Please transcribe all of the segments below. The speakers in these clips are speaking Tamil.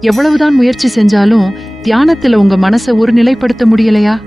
எவ்வளவுதான் முயற்சி செஞ்சாலும் தியானத்துல உங்க மனசை ஒரு நிலைப்படுத்த முடியலையா?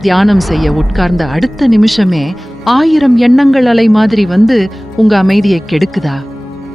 தியானம் செய்ய உட்கார்ந்த அடுத்த நிமிஷமே ஆயிரம் எண்ணங்கள் அலை மாதிரி வந்து உங்க அமைதியை கெடுக்குதா?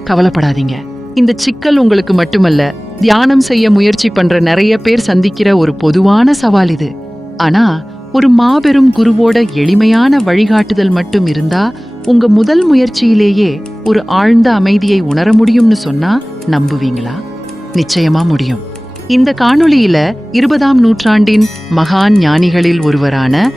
கவலைப்படாதீங்க. இந்த சிக்கல் உங்களுக்கு மட்டுமல்ல தியானம் செய்ய முயற்சி பண்ற நிறைய பேர் சந்திக்கிற ஒரு பொதுவான சவால் இது. ஆனா ஒரு மாபெரும் குருவோட எளிமையான வழிகாட்டுதல் மட்டும் இருந்தா உங்க முதல் முயற்சியிலேயே ஒரு ஆழ்ந்த அமைதியை உணர முடியும்னு சொன்னா நம்புவீங்களா? நிச்சயமா முடியும். இந்த காணொளியில இருபதாம் நூற்றாண்டின் மகான் ஞானிகளில் ஒருவரான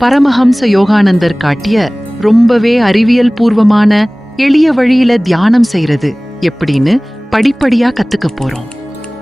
பரமஹம்ச யோகானந்தர் காட்டிய ரொம்பவே அறிவியல் பூர்வமான எளிய வழியில தியானம் செய்யறது எப்படின்னு படிப்படியா கத்துக்க போறோம்.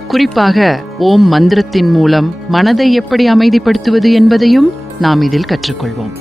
குறிப்பாக ஓம் மந்திரத்தின் மூலம் மனதை எப்படி அமைதிப்படுத்துவது என்பதையும் நாம் இதில் கற்றுக்கொள்வோம்.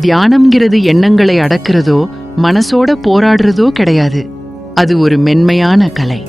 தியானம்ங்கிறது எண்ணங்களை அடக்கிறதோ மனசோட போராடுறதோ கிடையாது. அது ஒரு மென்மையான கலை.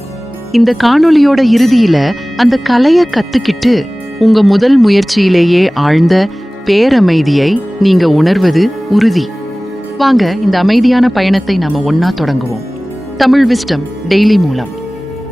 இந்த காணொளியோட இறுதியில அந்த கலைய கத்துக்கிட்டு உங்க முதல் முயற்சியிலேயே ஆழ்ந்த பேரமைதியை நீங்க உணர்வது உறுதி. வாங்க இந்த அமைதியான பயணத்தை நாம ஒன்னா தொடங்குவோம். தமிழ் விஸ்டம் டெய்லி மூலம்.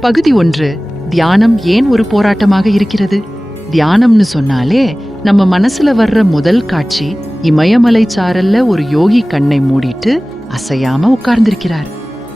பகுதி ஒன்று தியானம் ஏன் ஒரு போராட்டமாக இருக்கிறது? தியானம்னு சொன்னாலே நம்ம மனசுல வர்ற முதல் காட்சி இமயமலை சாரல்ல ஒரு யோகி கண்ணை மூடிட்டு அசையாம உட்கார்ந்திருக்கிறார்.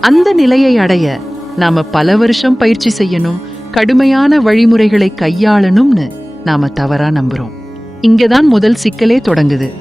அந்த நிலையை அடைய நாம பல வருஷம் பயிற்சி செய்யணும் கடுமையான வழிமுறைகளை கையாளணும்னு நாம தவறா நம்புறோம். இங்கதான் முதல் சிக்கலே தொடங்குது.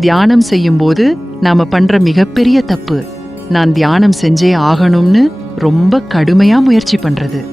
தியானம் செய்யும்போது நாம பண்ற மிகப்பெரிய தப்பு நான் தியானம் செஞ்சே ஆகணும்னு ரொம்ப கடுமையா முயற்சி பண்றது.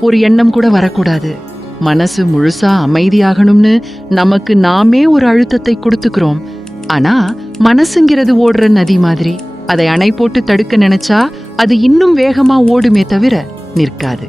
ஒரு எண்ணம் கூட வரக்கூடாது. மனசு முழுசா அமைதியாகணும்னு நமக்கு நாமே ஒரு அழுத்தத்தை கொடுத்துக்கிறோம். ஆனா மனசுங்கிறது ஓடுற நதி மாதிரி. அதை அணை போட்டு தடுக்க நினைச்சா அது இன்னும் வேகமா ஓடுமே தவிர நிற்காது.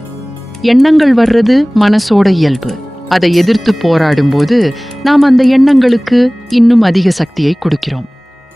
எண்ணங்கள் வர்றது மனசோட இயல்பு. அதை எதிர்த்து போராடும்போது நாம் அந்த எண்ணங்களுக்கு இன்னும் அதிக சக்தியை கொடுக்கிறோம்.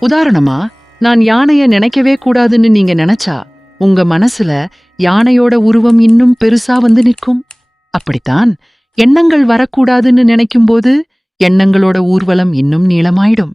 உதாரணமா நான் யானைய நினைக்கவே கூடாதுன்னு நீங்க நினைச்சா உங்க மனசுல யானையோட உருவம் இன்னும் பெருசா வந்து நிற்கும். அப்படித்தான் எண்ணங்கள் வரக்கூடாதுன்னு நினைக்கும்போது எண்ணங்களோட ஊர்வலம் இன்னும் நீளமாயிடும்.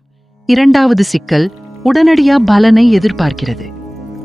இரண்டாவது சிக்கல் உடனடியா பலனை எதிர்பார்க்கிறது.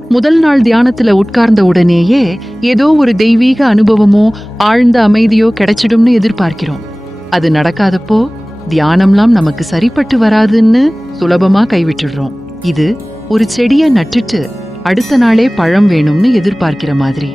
முதல் நாள் தியானத்துல உட்கார்ந்த உடனேயே ஏதோ ஒரு தெய்வீக அனுபவமோ ஆழ்ந்த அமைதியோ கிடைச்சிடும்னு எதிர்பார்க்கிறோம். அது நடக்காதப்போ தியானம்லாம் நமக்கு சரிப்பட்டு வராதுன்னு சுலபமா கைவிட்டுடுறோம். இது ஒரு செடிய நட்டுட்டு அடுத்த நாளே பழம் வேணும்னு எதிர்பார்க்கிற மாதிரி.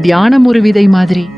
தியானம் ஒரு விதை மாதிரி.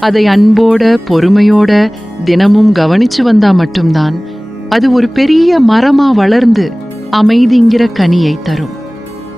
அதை அன்போட பொறுமையோட தினமும் கவனிச்சு வந்தா மட்டும்தான் அது ஒரு பெரிய மரமா வளர்ந்து அமைதிங்கிற கனியை தரும்.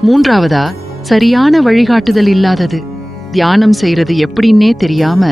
மூன்றாவதா சரியான வழிகாட்டுதல் இல்லாதது. தியானம் செய்யறது எப்படின்னே தெரியாம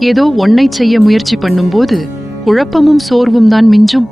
ஏதோ ஒன்னை செய்ய முயற்சி பண்ணும்போது குழப்பமும் சோர்வும் தான் மிஞ்சும்.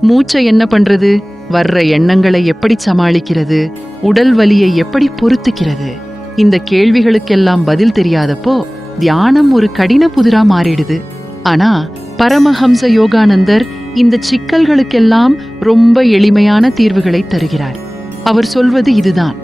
மூச்சை என்ன பண்றது? வர்ற எண்ணங்களை எப்படி சமாளிக்கிறது? உடல் வலியை எப்படி பொறுத்துக்கிறது இந்த கேள்விகளுக்கெல்லாம் பதில் தெரியாதப்போ தியானம் ஒரு கடின புதிரா மாறிடுது. ஆனா பரமஹம்ச யோகானந்தர் இந்த சிக்கல்களுக்கெல்லாம் ரொம்ப எளிமையான தீர்வுகளை தருகிறார். அவர் சொல்வது இதுதான்.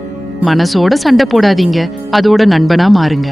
மனசோட சண்டை போடாதீங்க. அதோட நண்பனா மாறுங்க.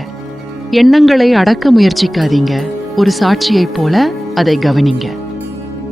எண்ணங்களை அடக்க முயற்சிக்காதீங்க. ஒரு சாட்சியைப் போல அதை கவனிங்க.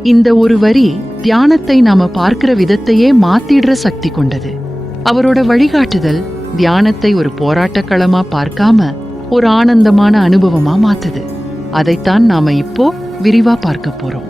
இந்த ஒரு வரி தியானத்தை நாம பார்க்கிற விதத்தையே மாத்திடுற சக்தி கொண்டது. அவரோட வழிகாட்டுதல் தியானத்தை ஒரு போராட்டக்களமா பார்க்காம ஒரு ஆனந்தமான அனுபவமா மாத்துது. அதைத்தான் நாம இப்போ விரிவா பார்க்க போறோம்.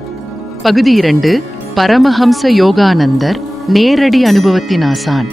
பகுதி இரண்டு பரமஹம்ச யோகானந்தர் நேரடி அனுபவத்தின் ஆசான்.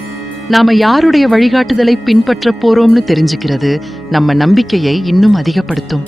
நாம யாருடைய வழிகாட்டுதலை பின்பற்ற போறோம்னு தெரிஞ்சுக்கிறது நம்ம நம்பிக்கையை இன்னும் அதிகப்படுத்தும்.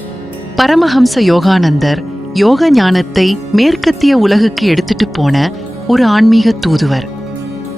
பரமஹம்ச யோகானந்தர் யோக ஞானத்தை மேற்கத்திய உலகுக்கு எடுத்துட்டு போன ஒரு ஆன்மீக தூதுவர்.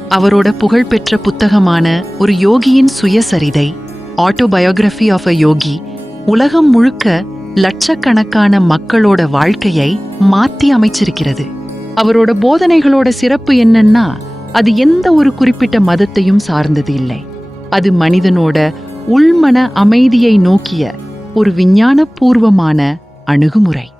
அவரோட புகழ்பெற்ற புத்தகமான ஒரு யோகியின் சுயசரிதை ஆட்டோபயோகிராஃபி ஆஃப் அ யோகி உலகம் முழுக்க லட்சக்கணக்கான மக்களோட வாழ்க்கையை மாத்தி அமைச்சிருக்கிறது. அவரோட போதனைகளோட சிறப்பு என்னன்னா அது எந்த ஒரு குறிப்பிட்ட மதத்தையும் சார்ந்தது இல்லை. அது மனிதனோட உள்மன அமைதியை நோக்கிய ஒரு விஞ்ஞானபூர்வமான அணுகுமுறை.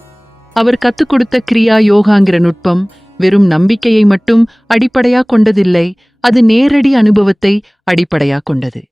அவர் கத்துக் கொடுத்த கிரியா யோகாங்கிற நுட்பம் வெறும் நம்பிக்கையை மட்டும் அடிப்படையா கொண்டதில்லை அது நேரடி அனுபவத்தை அடிப்படையா கொண்டது.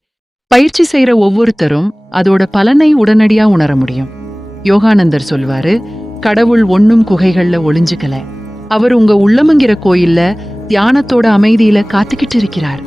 பயிற்சி செய்யற ஒவ்வொருத்தரும் அதோட பலனை உடனடியா உணர முடியும். யோகானந்தர் சொல்வாரு கடவுள் ஒண்ணும் குகைகள்ல ஒளிஞ்சுக்கல. அவர் உங்க உள்ளமங்கிற கோயில்ல தியானத்தோட அமைதியில காத்துக்கிட்டு இருக்கிறார்.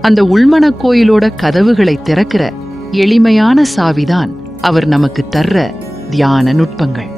அந்த உள்மன கோயிலோட கதவுகளை திறக்கிற எளிமையான சாவிதான் அவர் நமக்கு தர்ற தியான நுட்பங்கள்.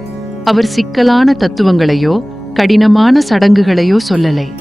அவர் சிக்கலான தத்துவங்களையோ கடினமான சடங்குகளையோ சொல்லலை.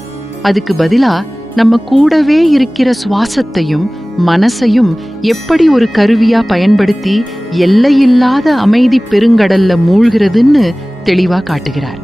அதுக்கு பதிலா நம்ம கூடவே இருக்கிற சுவாசத்தையும் மனசையும் எப்படி ஒரு கருவியா பயன்படுத்தி எல்லையில்லாத அமைதி பெருங்கடல்ல மூழ்கிறதுன்னு தெளிவா காட்டுகிறார்.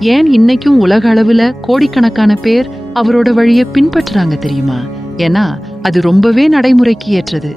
ஏன் இன்னைக்கும் உலக அளவுல கோடிக்கணக்கான பேர் அவரோட வழியை பின்பற்றுறாங்க தெரியுமா? ஏன்னா அது ரொம்பவே நடைமுறைக்கு ஏற்றது.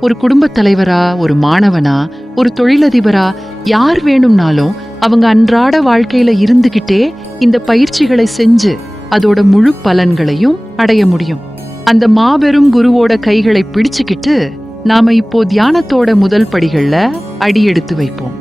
ஒரு குடும்பத் தலைவரா ஒரு மாணவனா ஒரு தொழிலதிபரா யார் வேணும்னாலும் அவங்க அன்றாட வாழ்க்கையில இருந்துகிட்டே இந்த பயிற்சிகளை செஞ்சு அதோட முழு பலன்களையும் அடைய முடியும். அந்த மாபெரும் குருவோட கைகளை பிடிச்சுக்கிட்டு நாம இப்போ தியானத்தோட முதல் படிகள்ல அடி எடுத்து வைப்போம்.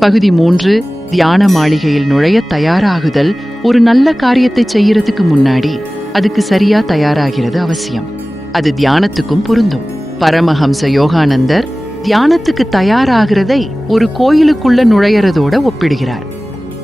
பகுதி மூன்று தியான மாளிகையில் நுழைய தயாராகுதல் ஒரு நல்ல காரியத்தை செய்யறதுக்கு முன்னாடி அதுக்கு சரியா தயாராகிறது அவசியம். அது தியானத்துக்கும் பொருந்தும். பரமஹம்ச யோகானந்தர் தியானத்துக்கு தயாராகிறதை ஒரு கோயிலுக்குள்ள நுழையறதோட ஒப்பிடுகிறார்.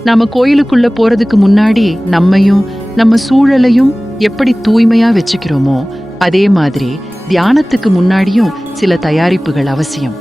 நாம கோயிலுக்குள்ள போறதுக்கு முன்னாடி நம்மையும் நம்ம சூழலையும் எப்படி தூய்மையா வச்சுக்கிறோமோ அதே மாதிரி தியானத்துக்கு முன்னாடியும் சில தயாரிப்புகள் அவசியம்.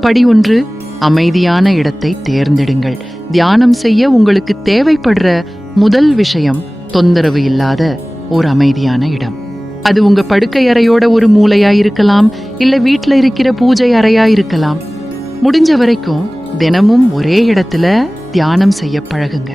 படி ஒன்று அமைதியான இடத்தை தேர்ந்தெடுங்கள். தியானம் செய்ய உங்களுக்கு தேவைப்படுற முதல் விஷயம் தொந்தரவு இல்லாத ஒரு அமைதியான இடம். அது உங்க படுக்கை அறையோட ஒரு மூலையா இருக்கலாம் இல்ல வீட்ல இருக்கிற பூஜை அறையா இருக்கலாம். முடிஞ்ச வரைக்கும் தினமும் ஒரே இடத்துல தியானம் செய்ய பழகுங்க.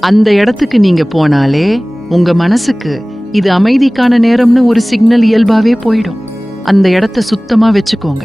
அந்த இடத்துக்கு நீங்க போனாலே உங்க மனசுக்கு இது அமைதிக்கான நேரம்னு ஒரு சிக்னல் இயல்பாவே போயிடும். அந்த இடத்த சுத்தமா வச்சுக்கோங்க.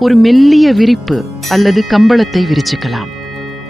ஒரு மெல்லிய விரிப்பு அல்லது கம்பளத்தை விரிச்சுக்கலாம்.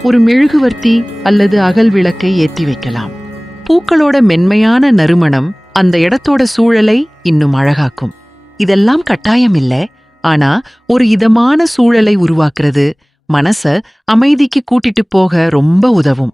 ஒரு மெழுகுவர்த்தி அல்லது அகல் விளக்கை ஏற்றி வைக்கலாம். பூக்களோட மென்மையான நறுமணம் அந்த இடத்தோட சூழலை இன்னும் அழகாக்கும். இதெல்லாம் கட்டாயம் இல்ல ஆனா ஒரு இதமான சூழலை உருவாக்குறது மனச அமைதிக்கு கூட்டிட்டு போக ரொம்ப உதவும்.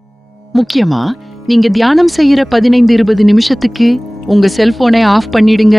முக்கியமா நீங்க தியானம் செய்யற பதினைந்து இருபது நிமிஷத்துக்கு உங்க செல்போனை ஆஃப் பண்ணிடுங்க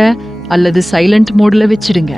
அல்லது சைலண்ட் மோட்ல வச்சிடுங்க.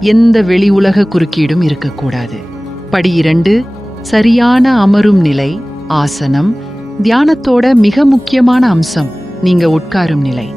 எந்த வெளி உலக குறுக்கீடும் இருக்கக்கூடாது. படி இரண்டு சரியான அமரும் நிலை ஆசனம் தியானத்தோட மிக முக்கியமான அம்சம் நீங்க உட்காரும் நிலை.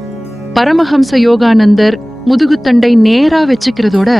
பரமஹம்ச யோகானந்தர் முதுகுத்தண்டை நேரா வச்சுக்கிறதோட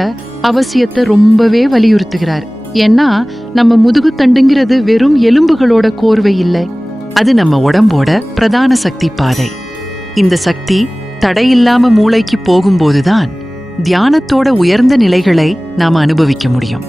அவசியத்தை ரொம்பவே வலியுறுத்துகிறார். ஏன்னா நம்ம முதுகுத்தண்டுங்கிறது வெறும் எலும்புகளோட கோர்வை இல்லை. அது நம்ம உடம்போட பிரதான சக்தி பாதை. இந்த சக்தி தடையில்லாம மூளைக்கு போகும்போதுதான் தியானத்தோட உயர்ந்த நிலைகளை நாம அனுபவிக்க முடியும்.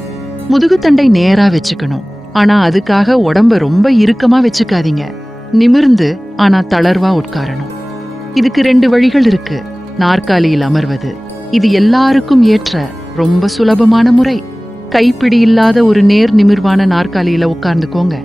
முதுகுத்தண்டை நேரா வச்சுக்கணும். ஆனா அதுக்காக உடம்ப ரொம்ப இறுக்கமா வச்சுக்காதீங்க. நிமிர்ந்து ஆனா தளர்வா உட்காரணும். இதுக்கு ரெண்டு வழிகள் இருக்கு. நாற்காலியில் அமர்வது. இது எல்லாருக்கும் ஏற்ற ரொம்ப சுலபமான முறை. கைப்பிடி இல்லாத ஒரு நேர் நிமிர்வான நாற்காலியில உட்கார்ந்துக்கோங்க.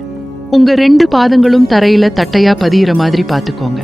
உங்க ரெண்டு பாதங்களும் தரையில தட்டையா பதியிற மாதிரி பாத்துக்கோங்க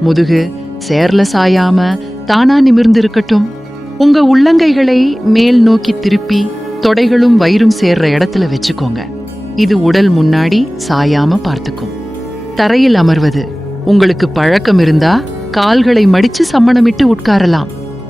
முதுகு சேர்ல சாயாம தானா நிமிர்ந்து இருக்கட்டும் உங்க உள்ளங்கைகளை மேல் நோக்கி திருப்பி தொடைகளும் வயிறும் சேர்ற இடத்துல வச்சுக்கோங்க. இது உடல் முன்னாடி சாயாம பார்த்துக்கும். தரையில் அமர்வது. உங்களுக்கு பழக்கம் இருந்தா கால்களை மடிச்சு சம்மணமிட்டு உட்காரலாம்.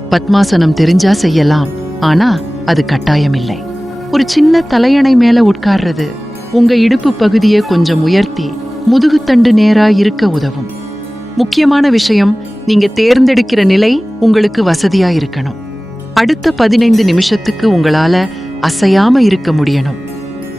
பத்மாசனம் தெரிஞ்சா செய்யலாம். ஆனா அது கட்டாயம் இல்லை ஒரு சின்ன தலையணை மேல உட்கார்றது உங்க இடுப்பு பகுதியை கொஞ்சம் உயர்த்தி முதுகுத்தண்டு நேரா இருக்க உதவும். முக்கியமான விஷயம் நீங்க தேர்ந்தெடுக்கிற நிலை உங்களுக்கு வசதியா இருக்கணும் அடுத்த பதினைந்து நிமிஷத்துக்கு உங்களால அசையாம இருக்க முடியணும்.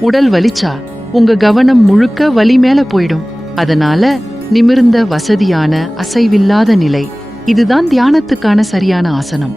உடல் வலிச்சா உங்க கவனம் முழுக்க வலி மேல போயிடும். அதனால நிமிர்ந்த வசதியான அசைவில்லாத நிலை. இதுதான் தியானத்துக்கான சரியான ஆசனம்.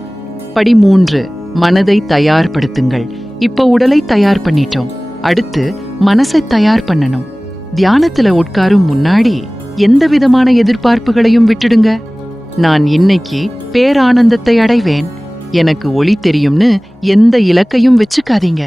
படி மூன்று மனதை தயார்படுத்துங்கள். இப்ப உடலை தயார் பண்ணிட்டோம். அடுத்து மனசை தயார் பண்ணணும். தியானத்துல உட்காரும் முன்னாடி எந்த விதமான எதிர்பார்ப்புகளையும் விட்டுடுங்க. நான் இன்னைக்கு பேரானந்தத்தை அடைவேன். எனக்கு ஒளி தெரியும்னு எந்த இலக்கையும் வச்சுக்காதீங்க.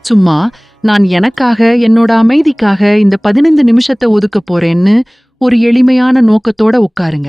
சும்மா நான் எனக்காக என்னோட அமைதிக்காக இந்த பதினைந்து நிமிஷத்தை ஒதுக்க போறேன்னு ஒரு எளிமையான நோக்கத்தோட உட்காருங்க.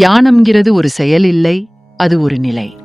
தியானம்ங்கிறது ஒரு செயல் இல்லை அது ஒரு நிலை.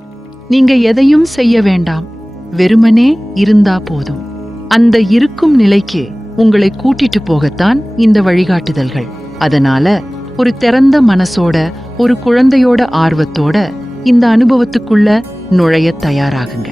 நீங்க எதையும் செய்ய வேண்டாம். வெறுமனே இருந்தா போதும். அந்த இருக்கும் நிலைக்கு உங்களை கூட்டிட்டு போகத்தான் இந்த வழிகாட்டுதல்கள். அதனால ஒரு திறந்த மனசோட ஒரு குழந்தையோட ஆர்வத்தோட இந்த அனுபவத்துக்குள்ள நுழைய தயாராகுங்க.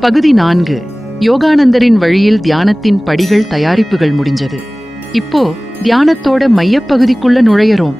பகுதி நான்கு யோகானந்தரின் வழியில் தியானத்தின் படிகள் தயாரிப்புகள் முடிஞ்சது. இப்போ தியானத்தோட மையப்பகுதிக்குள்ள நுழையறோம்.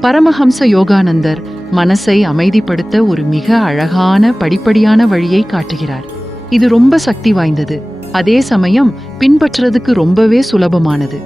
பரமஹம்ச யோகானந்தர் மனசை அமைதிப்படுத்த ஒரு மிக அழகான படிப்படியான வழியை காட்டுகிறார். இது ரொம்ப சக்தி வாய்ந்தது. அதே சமயம் பின்பற்றுறதுக்கு ரொம்பவே சுலபமானது.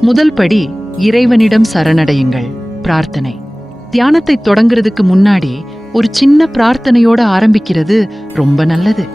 முதல் படி இறைவனிடம் சரணடையுங்கள். பிரார்த்தனை. தியானத்தை தொடங்குறதுக்கு முன்னாடி ஒரு சின்ன பிரார்த்தனையோட ஆரம்பிக்கிறது ரொம்ப நல்லது.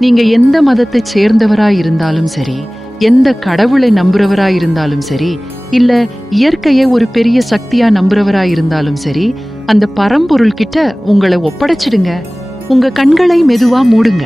நீங்க எந்த மதத்தை சேர்ந்தவரா இருந்தாலும் சரி எந்த கடவுளை நம்புறவரா இருந்தாலும் சரி இல்ல இயற்கையை ஒரு பெரிய சக்தியா நம்புறவரா இருந்தாலும் சரி அந்த பரம்பொருள் கிட்ட உங்களை ஒப்படைச்சிடுங்க. உங்க கண்களை மெதுவா மூடுங்க.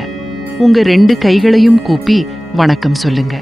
உங்க ரெண்டு கைகளையும் கூப்பி வணக்கம் சொல்லுங்க.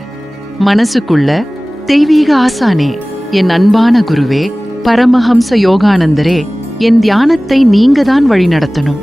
மனசுக்குள்ள தெய்வீக ஆசானே என் அன்பான குருவே பரமஹம்ச யோகானந்தரே என் தியானத்தை நீங்க தான் வழி நடத்தணும்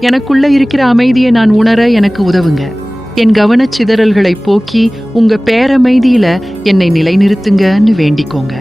எனக்குள்ள இருக்கிற அமைதியை நான் உணர எனக்கு உதவுங்க. என் கவனச்சிதறல்களை போக்கி உங்க பேரமைதியில என்னை நிலைநிறுத்துங்கன்னு வேண்டிக்கோங்க.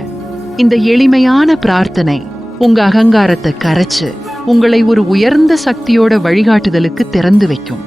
இந்த எளிமையான பிரார்த்தனை உங்க அகங்காரத்தை கரைச்சு உங்களை ஒரு உயர்ந்த சக்தியோட வழிகாட்டுதலுக்கு திறந்து வைக்கும்.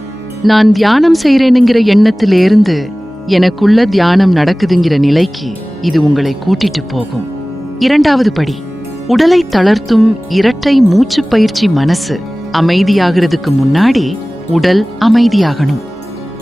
நான் தியானம் செய்றேனுங்கிற எண்ணத்திலேருந்து எனக்குள்ள தியானம் நடக்குதுங்கிற நிலைக்கு இது உங்களை கூட்டிட்டு போகும். இரண்டாவது படி உடலை தளர்த்தும் இரட்டை மூச்சு பயிற்சி மனசு அமைதியாகிறதுக்கு முன்னாடி உடல் அமைதியாகணும்.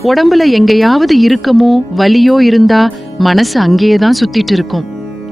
உடம்புல எங்கேயாவது இருக்கமோ வலியோ இருந்தா மனசு அங்கேயே தான் சுத்திட்டு இருக்கும்.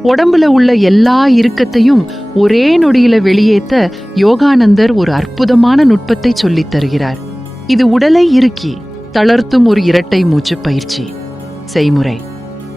உடம்புல உள்ள எல்லா இறுக்கத்தையும் ஒரே நொடியில வெளியேத்த யோகானந்தர் ஒரு அற்புதமான நுட்பத்தை சொல்லித் தருகிறார். இது உடலை இறுக்கி தளர்த்தும் ஒரு இரட்டை மூச்சு பயிற்சி. செய்முறை.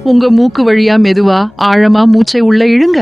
உங்க மூக்கு வழியா மெதுவா ஆழமா மூச்சை உள்ள இழுங்க.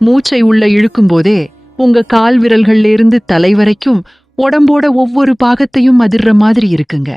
மூச்சை உள்ள இழுக்கும் போதே உங்க கால் விரல்கள்ல இருந்து தலை வரைக்கும் உடம்போட ஒவ்வொரு பாகத்தையும் அதிர்ற மாதிரி இருக்குங்க.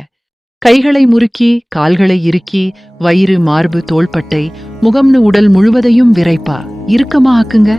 கைகளை முறுக்கி கால்களை இறுக்கி வயிறு மார்பு தோள்பட்டை முகம்னு உடல் முழுவதையும் விரைப்பா இறுக்கமா ஆக்குங்க.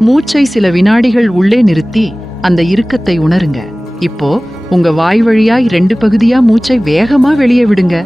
மூச்சை சில வினாடிகள் உள்ளே நிறுத்தி அந்த இறுக்கத்தை உணருங்க. இப்போ உங்க வாய் வழியா ரெண்டு பகுதியா மூச்சை வேகமா வெளியே விடுங்க.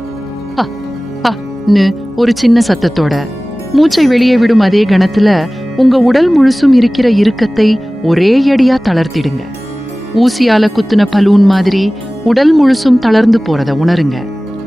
ன்னு ஒரு சின்ன சத்தத்தோட. மூச்சை வெளியே விடும் அதே கணத்துல உங்க உடல் முழுசும் இருக்கிற இறுக்கத்தை ஒரே அடியா தளர்த்திடுங்க. ஊசியால குத்துன பலூன் மாதிரி உடல் முழுசும் தளர்ந்து போறத உணருங்க.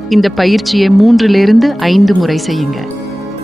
இந்த பயிற்சியை மூன்றிலிருந்து ஐந்து முறை செய்யுங்க.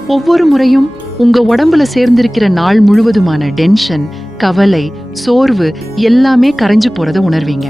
ஒவ்வொரு முறையும் உங்க உடம்புல சேர்ந்திருக்கிற நாள் முழுவதுமான டென்ஷன் கவலை சோர்வு எல்லாமே கரைஞ்சு போறத உணர்வீங்க.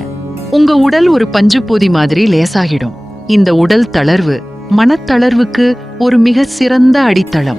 உங்க உடல் ஒரு பஞ்சுப்பொதி மாதிரி லேசாகிடும். இந்த உடல் தளர்வு மனத்தளர்வுக்கு ஒரு மிக சிறந்த அடித்தளம்.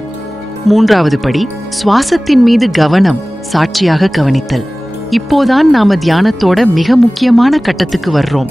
மூன்றாவது படி சுவாசத்தின் மீது கவனம் சாட்சியாக கவனித்தல். இப்போதான் நாம தியானத்தோட மிக முக்கியமான கட்டத்துக்கு வர்றோம்.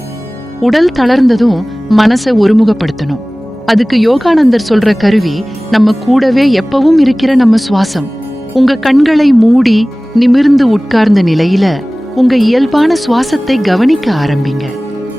உடல் தளர்ந்ததும் மனசை ஒருமுகப்படுத்தணும். அதுக்கு யோகானந்தர் சொல்ற கருவி நம்ம கூடவே எப்பவும் இருக்கிற நம்ம சுவாசம். உங்க கண்களை மூடி நிமிர்ந்து உட்கார்ந்த நிலையில உங்க இயல்பான சுவாசத்தை கவனிக்க ஆரம்பிங்க.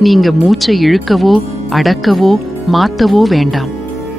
நீங்க மூச்சை இழுக்கவோ அடக்கவோ மாத்தவோ வேண்டாம்.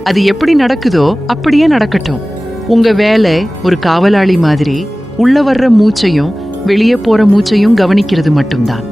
அது எப்படி நடக்குதோ அப்படியே நடக்கட்டும். உங்க வேலை ஒரு காவலாளி மாதிரி உள்ள வர்ற மூச்சையும் வெளியே போற மூச்சையும் கவனிக்கிறது மட்டும்தான்.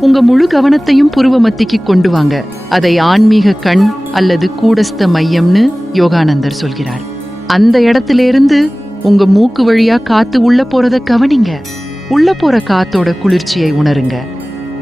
உங்க முழு கவனத்தையும் புருவ மத்திக்கு கொண்டு வாங்க. அதை ஆன்மீக கண் அல்லது கூடஸ்த மையம்னு யோகானந்தர் சொல்கிறார். அந்த இடத்துல இருந்து உங்க மூக்கு வழியா காத்து உள்ள போறத கவனிங்க. உள்ள போற காத்தோட குளிர்ச்சியை உணருங்க.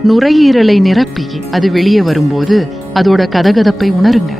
நுரையீரலை நிரப்பி அது வெளியே வரும்போது அதோட கதகதப்பை உணருங்க.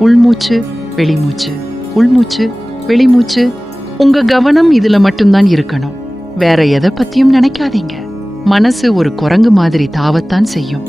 உள்மூச்சு வெளிமூச்சு. உள்மூச்சு வெளிமூச்சு. உங்க கவனம் இதுல மட்டும்தான் இருக்கணும். வேற எதை பத்தியும் நினைக்காதீங்க. மனசு ஒரு குரங்கு மாதிரி தாவத்தான் செய்யும்.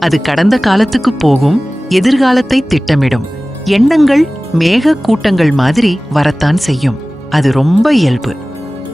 அது கடந்த காலத்துக்கு போகும் எதிர்காலத்தை திட்டமிடும். எண்ணங்கள் மேக கூட்டங்கள் மாதிரி வரத்தான் செய்யும். அது ரொம்ப இயல்பு.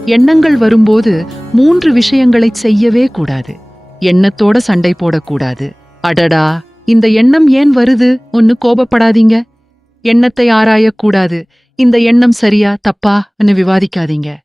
எண்ணங்கள் வரும்போது மூன்று விஷயங்களை செய்யவே கூடாது. எண்ணத்தோட சண்டை போடக்கூடாது. அடடா! இந்த எண்ணம் ஏன் வருது? ஒன்னு கோபப்படாதீங்க. எண்ணத்தை ஆராயக்கூடாது. இந்த எண்ணம் சரியா தப்பான்னு விவாதிக்காதீங்க.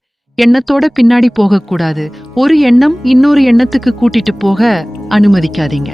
எண்ணத்தோட பின்னாடி போகக்கூடாது. ஒரு எண்ணம் இன்னொரு எண்ணத்துக்கு கூட்டிட்டு போக அனுமதிக்காதீங்க.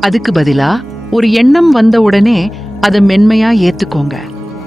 அதுக்கு பதிலா ஒரு எண்ணம் வந்த உடனே அதை மென்மையா ஏத்துக்கோங்க.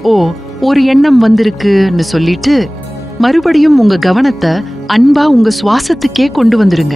ஓ ஒரு எண்ணம் வந்திருக்குன்னு சொல்லிட்டு மறுபடியும் உங்க கவனத்தை அன்பா உங்க சுவாசத்துக்கே கொண்டு வந்துருங்க.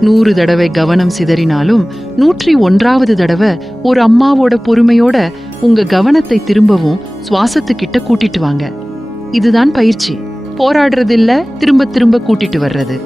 நூறு தடவை கவனம் சிதறினாலும் நூற்றி ஒன்றாவது தடவை ஒரு அம்மாவோட பொறுமையோட உங்க கவனத்தை திரும்பவும் சுவாசத்துக்கிட்ட கூட்டிட்டு வாங்க. இதுதான் பயிற்சி. போராடுறது இல்ல திரும்ப திரும்ப கூட்டிட்டு வர்றது.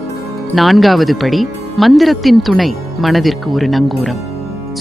நான்காவது படி மந்திரத்தின் துணை மனதிற்கு ஒரு நங்கூரம்.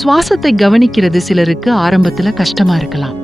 சுவாசத்தை கவனிக்கிறது சிலருக்கு ஆரம்பத்துல கஷ்டமா இருக்கலாம்.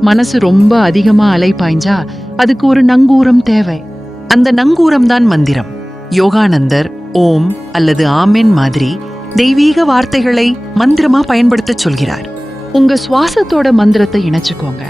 மனசு ரொம்ப அதிகமா அலை பாய்ஞ்சா அதுக்கு ஒரு நங்கூரம் தேவை. அந்த நங்கூரம் தான் மந்திரம். யோகானந்தர் ஓம் அல்லது ஆமென் மாதிரி தெய்வீக வார்த்தைகளை மந்திரமா பயன்படுத்தச் சொல்கிறார். உங்க சுவாசத்தோட மந்திரத்தை இணைச்சுக்கோங்க.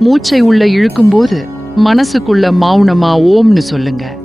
மூச்சை உள்ள இழுக்கும்போது மனசுக்குள்ள மௌனமா ஓம்னு சொல்லுங்க.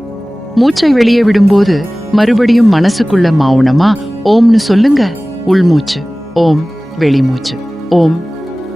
மூச்சை வெளியே விடும்போது மறுபடியும் மனசுக்குள்ள மௌனமா ஓம்னு சொல்லுங்க. உள்மூச்சு ஓம் வெளிமூச்சு ஓம்.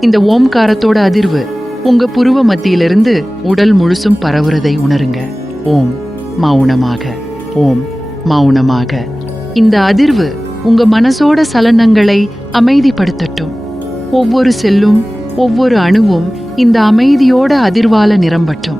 இந்த ஓம்காரத்தோட அதிர்வு உங்க புருவ மத்தியிலிருந்து உடல் முழுசும் பரவுறதை உணருங்க. ஓம் மௌனமாக ஓம். மௌனமாக. இந்த அதிர்வு உங்க மனசோட சலனங்களை அமைதிப்படுத்தட்டும். ஒவ்வொரு செல்லும் ஒவ்வொரு அணுவும் இந்த அமைதியோட அதிர்வால நிரம்பட்டும்.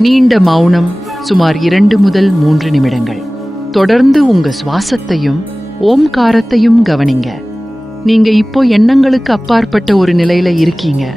நீண்ட மௌனம் சுமார் இரண்டு முதல் மூன்று நிமிடங்கள். தொடர்ந்து உங்க சுவாசத்தையும் ஓம்காரத்தையும் கவனிங்க. நீங்க இப்போ எண்ணங்களுக்கு அப்பாற்பட்ட ஒரு நிலையில இருக்கீங்க.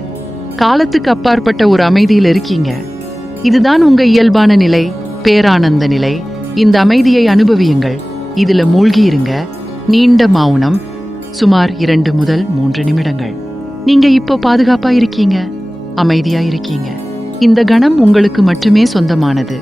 காலத்துக்கு அப்பாற்பட்ட ஒரு அமைதியில் இருக்கீங்க. இதுதான் உங்க இயல்பான நிலை பேரானந்த நிலை இந்த அமைதியை அனுபவியுங்கள். இதுல மூழ்கி இருங்க நீண்ட மௌனம். சுமார் இரண்டு முதல் மூன்று நிமிடங்கள். நீங்க இப்போ பாதுகாப்பா இருக்கீங்க? அமைதியா இருக்கீங்க. இந்த கணம் உங்களுக்கு மட்டுமே சொந்தமானது.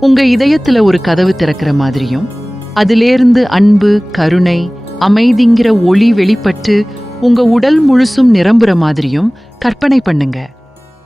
உங்க இதயத்துல ஒரு கதவு திறக்கிற மாதிரியும் அதிலேருந்து அன்பு கருணை அமைதிங்கிற ஒளி வெளிப்பட்டு உங்க உடல் முழுசும் நிரம்புற மாதிரியும் கற்பனை பண்ணுங்க.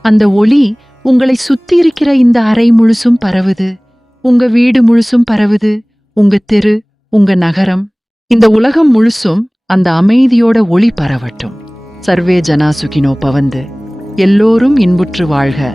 அந்த ஒளி உங்களை சுத்தி இருக்கிற இந்த அறை முழுசும் பரவுது. உங்க வீடு முழுசும் பரவுது உங்க தெரு உங்க நகரம். இந்த உலகம் முழுசும் அந்த அமைதியோட ஒளி பரவட்டும். சர்வே ஜனா சுகினோ பவந்து. எல்லோரும் இன்புற்று வாழ்க.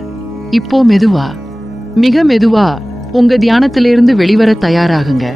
இப்போ மெதுவா. மிக மெதுவா உங்க தியானத்திலிருந்து வெளிவர தயாராகுங்க.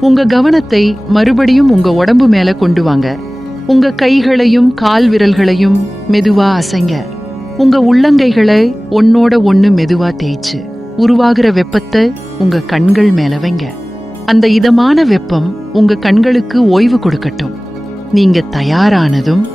உங்க கவனத்தை மறுபடியும் உங்க உடம்பு மேல கொண்டு வாங்க. உங்க கைகளையும் கால் விரல்களையும் மெதுவா அசைங்க. உங்க உள்ளங்கைகளை ஒன்னோட ஒன்னு மெதுவா தேய்ச்சு. உருவாகிற வெப்பத்தை உங்க கண்கள் மேல வைங்க. அந்த இதமான வெப்பம் உங்க கண்களுக்கு ஓய்வு கொடுக்கட்டும். நீங்க தயாரானதும்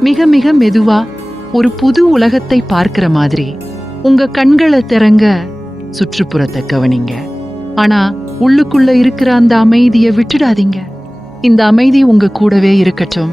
மிக மிக மெதுவா ஒரு புது உலகத்தை பார்க்கிற மாதிரி உங்க கண்களை திறங்க சுற்றுப்புறத்தை கவனிங்க. ஆனா உள்ளுக்குள்ள இருக்கிற அந்த அமைதியை விட்டுடாதீங்க. இந்த அமைதி உங்க கூடவே இருக்கட்டும்.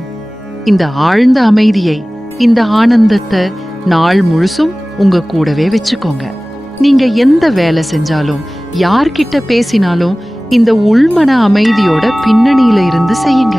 இந்த ஆழ்ந்த அமைதியை இந்த ஆனந்தத்தை நாள் முழுசும் உங்க கூடவே வச்சுக்கோங்க. நீங்க எந்த வேலை செஞ்சாலும் யார்கிட்ட பேசினாலும் இந்த உள்மன அமைதியோட பின்னணியில இருந்து செய்யுங்க.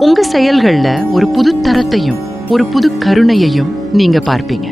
உங்க செயல்கள்ல ஒரு புது தரத்தையும் ஒரு புது கருணையையும் நீங்க பார்ப்பீங்க.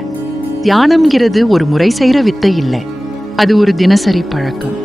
தியானம்ங்கிறது ஒரு முறை செய்யற வித்தை இல்லை. அது ஒரு தினசரி பழக்கம்.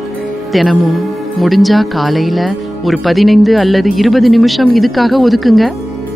தினமும் முடிஞ்சா காலையில ஒரு பதினைந்து அல்லது இருபது நிமிஷம் இதுக்காக ஒதுக்குங்க.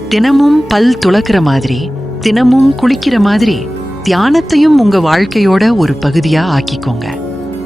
தினமும் பல் துளக்கிற மாதிரி தினமும் குளிக்கிற மாதிரி தியானத்தையும் உங்க வாழ்க்கையோட ஒரு பகுதியா ஆக்கிக்கோங்க.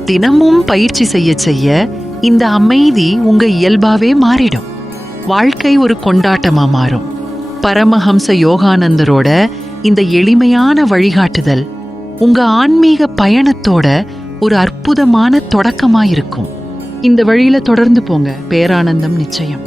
தினமும் பயிற்சி செய்ய செய்ய இந்த அமைதி உங்க இயல்பாவே மாறிடும். வாழ்க்கை ஒரு கொண்டாட்டமா மாறும். பரமஹம்ச யோகானந்தரோட இந்த எளிமையான வழிகாட்டுதல் உங்க ஆன்மீக பயணத்தோட ஒரு அற்புதமான தொடக்கமா இருக்கும். இந்த வழியில தொடர்ந்து போங்க. பேரானந்தம் நிச்சயம்.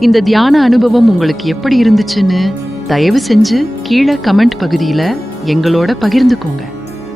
இந்த தியான அனுபவம் உங்களுக்கு எப்படி இருந்துச்சுன்னு தயவு செஞ்சு கீழே கமெண்ட் பகுதியில எங்களோட பகிர்ந்துக்கோங்க.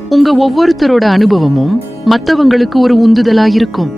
உங்க ஒவ்வொருத்தரோட அனுபவமும் மத்தவங்களுக்கு ஒரு உந்துதலா இருக்கும்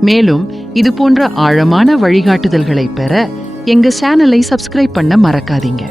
மேலும் இது போன்ற ஆழமான வழிகாட்டுதல்களை பெற எங்க சேனலை சப்ஸ்கிரைப் பண்ண மறக்காதீங்க.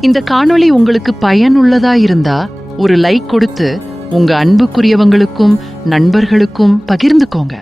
இந்த காணொளி உங்களுக்கு பயனுள்ளதா இருந்தா ஒரு லைக் கொடுத்து உங்க அன்புக்குரியவங்களுக்கும் நண்பர்களுக்கும் பகிர்ந்துக்கோங்க.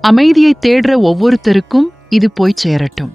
அமைதியை தேடுற ஒவ்வொருத்தருக்கும் இது போய் சேரட்டும்.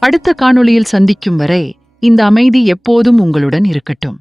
அடுத்த காணொளியில் சந்திக்கும் வரை இந்த அமைதி எப்போதும் உங்களுடன் இருக்கட்டும்.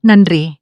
நன்றி.